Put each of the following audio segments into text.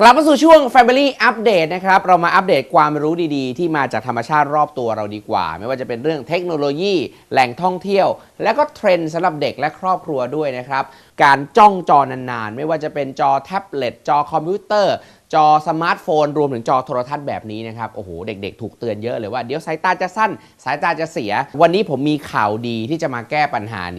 กลับมาสู่ช่วง Family Update นะครับ เรามาอัปเดตความรู้ดีๆ ที่มาจากธรรมชาติรอบตัวเราดีกว่า ไม่ว่าจะเป็นเรื่องเทคโนโลยี แหล่งท่องเที่ยว และก็เทรนด์สำหรับเด็กและครอบครัวด้วยนะครับ การจ้องจอนานๆ ไม่ว่าจะเป็นจอแท็บเล็ต จอคอมพิวเตอร์ จอสมาร์ทโฟน รวมถึงจอโทรทัศน์แบบนี้นะครับ โอ้โห เด็กๆ ถูกเตือนเยอะเลยว่าเดี๋ยวสายตาจะสั้น สายตาจะเสีย วันนี้ผมมีข่าวดีที่จะมาแก้ปัญหา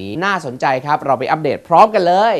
นี้ น่าสนใจครับ เราไปอัปเดตพร้อมกันเลย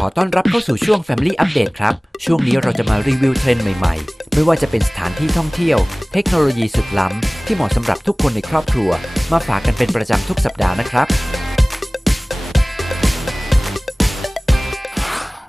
ขอต้อนรับเข้าสู่ช่วง Family Update ครับ ช่วงนี้เราจะมารีวิวเทรนด์ใหม่ๆ ไม่ว่าจะเป็นสถานที่ท่องเที่ยว เทคโนโลยีสุดล้ำ ที่เหมาะสำหรับทุกคนในครอบครัว มาฝากกันเป็นประจำทุกสัปดาห์นะครับ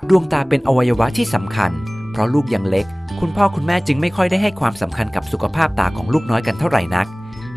ดวงตาเป็นอวัยวะที่สำคัญ เพราะลูกยังเล็ก คุณพ่อคุณแม่จึงไม่ค่อยได้ให้ความสำคัญกับสุขภาพตาของลูกน้อยกันเท่าไหร่นัก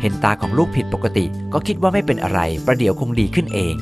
เห็นตาของลูกผิดปกติ ก็คิดว่าไม่เป็นอะไร ประเดี๋ยวคงดีขึ้นเอง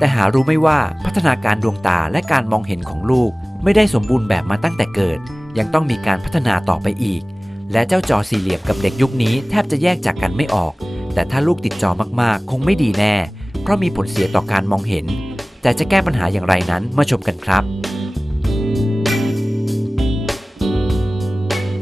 แต่หารู้ไม่ว่าพัฒนาการดวงตาและการมองเห็นของลูก ไม่ได้สมบูรณ์แบบมาตั้งแต่เกิด ยังต้องมีการพัฒนาต่อไปอีก และเจ้าจอสี่เหลี่ยมกับเด็กยุคนี้แทบจะแยกจากกันไม่ออก แต่ถ้าลูกติดจอมากๆ คงไม่ดีแน่ เพราะมีผลเสียต่อการมองเห็น แต่จะแก้ปัญหาอย่างไรนั้นมาชมกันครับ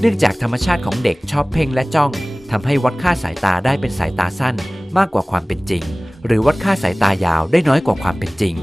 เนื่องจากธรรมชาติของเด็กชอบเพ่งและจ้องทำให้วัดค่าสายตาได้เป็นสายตาสั้นมากกว่าความเป็นจริง หรือวัดค่าสายตายาวได้น้อยกว่าความเป็นจริง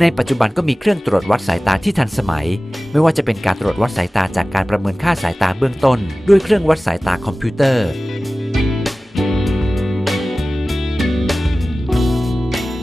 ในปัจจุบันก็มีเครื่องตรวจวัดสายตาที่ทันสมัย ไม่ว่าจะเป็นการตรวจวัดสายตาจากการประเมินค่าสายตาเบื้องต้น ด้วยเครื่องวัดสายตาคอมพิวเตอร์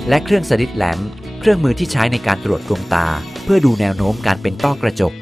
และเครื่องสลิดแลม เครื่องมือที่ใช้ในการตรวจดวงตา เพื่อดูแนวโน้มการเป็นต้อกระจก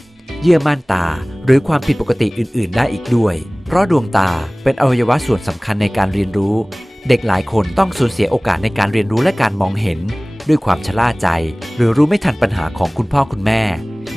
เยื่อม่านตา หรือความผิดปกติอื่น ๆ ได้อีกด้วย เพราะดวงตาเป็นอวัยวะส่วนสำคัญในการเรียนรู้ เด็กหลายคนต้องสูญเสียโอกาสในการเรียนรู้และการมองเห็น ด้วยความชะล่าใจ หรือรู้ไม่ทันปัญหาของคุณพ่อคุณแม่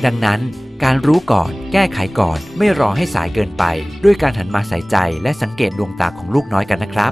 ดังนั้น การรู้ก่อน แก้ไขก่อน ไม่รอให้สายเกินไป ด้วยการหันมาใส่ใจและสังเกตดวงตาของลูกน้อยกันนะครับ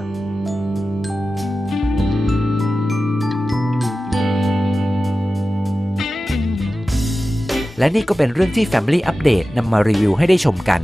และนี่ก็เป็นเรื่องที่ Family Update นำมารีวิวให้ได้ชมกัน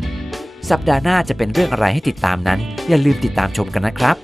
สัปดาห์หน้าจะเป็นเรื่องอะไรให้ติดตามนั้น อย่าลืมติดตามชมกันนะครับ